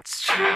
it's true.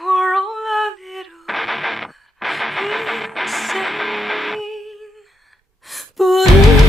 We're all a little insane. But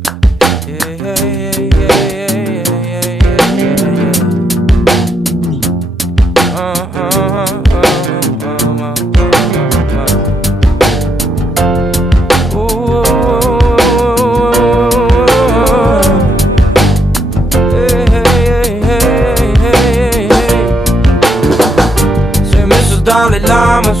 Dalai Lamas.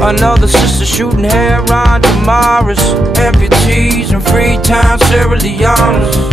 Another sister shooting hair on Damaris. Amputees and Freetown, Sierra Leone's.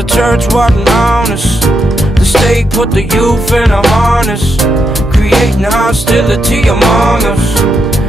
The church wasn't honest. The state put the youth in a harness, creating hostility among us.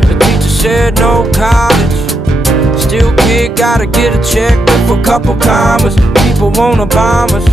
The teacher said no college. Still kid gotta get a check with a couple commas. People wanna bomb us.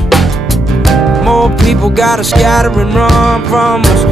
More people gotta scatter and run from us.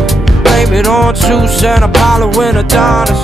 Blame it on Zeus and Apollo and Adonis.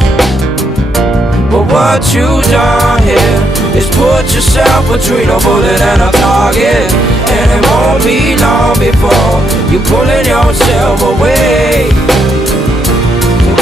But what you done here is put yourself between a bullet and a target. And it won't be long before you're pulling yourself away.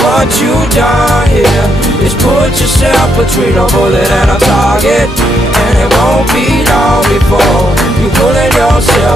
What you done here is put yourself between a bullet and a target. And it won't be long before you're pulling yourself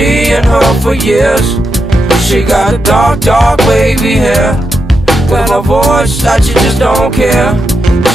seeing her for years. She got a dark, dark, wavy hair. With a voice that you just don't care.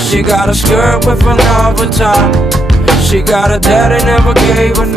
She got a skirt with a another top. She got a daddy never gave her.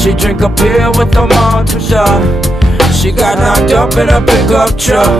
She drink a beer with mom to She got knocked up in a pickup truck.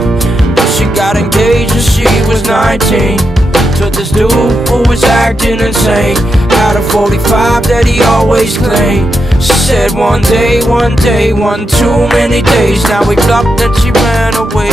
She got engaged when she was 19 to this dude who was acting insane. Had a 45 that he always claimed. She said one day, one day, one too many days. Now we blocked that she ran away.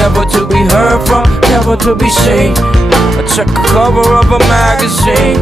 Never to be heard from, never to be seen. I check the cover of a magazine.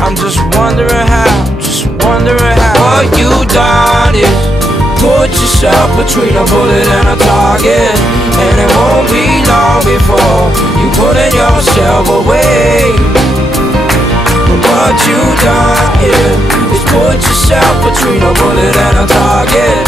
I'm just wondering how, just wondering how. What you done is put yourself between a bullet and a target, and it won't be long before you putting yourself away. But What you done here is put yourself between a bullet and a target,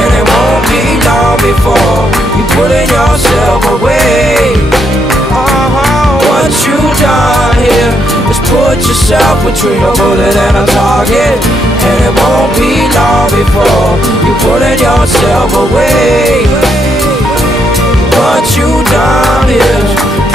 and it won't be long before you putting yourself away. Uh-huh. What you done put yourself between a bullet and a target, and it won't be long before you putting yourself away. What you done is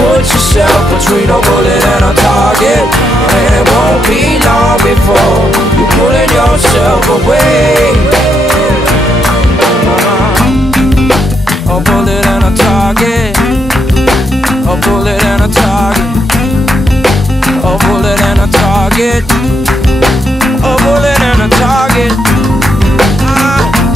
put yourself between a bullet and a target, and it won't be long before you putting yourself away.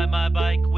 Ride my bike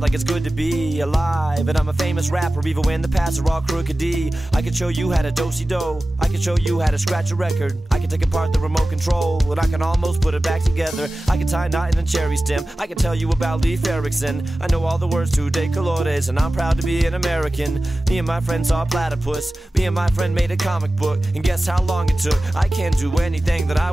like it's good to be alive. And I'm a famous rapper, even when the paths are all crooked D. I can show you how to dosey do. I can show you how to scratch a record. I can take apart the remote control, and I can almost put it back together. I can tie a knot in a cherry stem. I can tell you about Leif Erikson. I know all the words to De Colores, and I'm proud to be an American. Me and my friend saw a platypus. Me and my friend made a comic book, and guess how long it took? I can do anything that I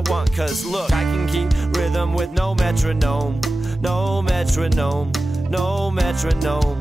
want, cause look, I can keep rhythm with no metronome. No metronome, no metronome.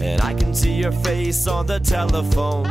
And I can see your face on the telephone,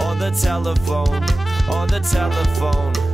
on the telephone, on the telephone.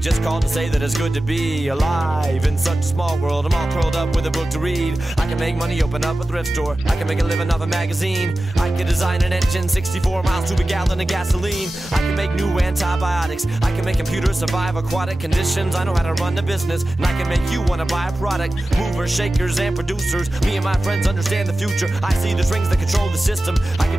Just called to say that it's good to be alive in such a small world. I'm all curled up with a book to read. I can make money, open up a thrift store. I can make a living off a magazine. I can design an engine 64 miles to a gallon of gasoline. I can make new antibiotics. I can make computers survive aquatic conditions. I know how to run a business, and I can make you want to buy a product. Movers, shakers, and producers. Me and my friends understand the future. I see the strings that control the system. I can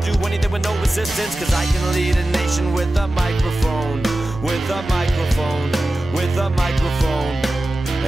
do anything with no resistance, cause I can lead a nation with a microphone. With a microphone, with a microphone.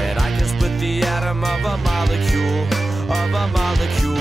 And I can split the atom of a molecule, of a molecule,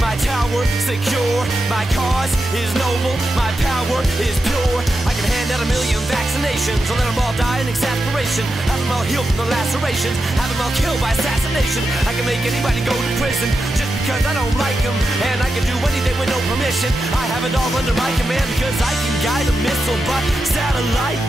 my tower secure, my cause is noble, my power is pure. I can hand out a million vaccinations and let them all die in exasperation. Have them all heal from the lacerations, have them all killed by assassination. I can make anybody go to prison just because I don't like them. And I can do anything with no permission. I have it all under my command because I can guide a missile by satellite,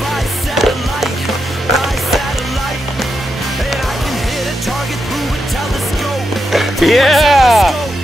by satellite, by satellite. And I can hit a target through a telescope. Yeah!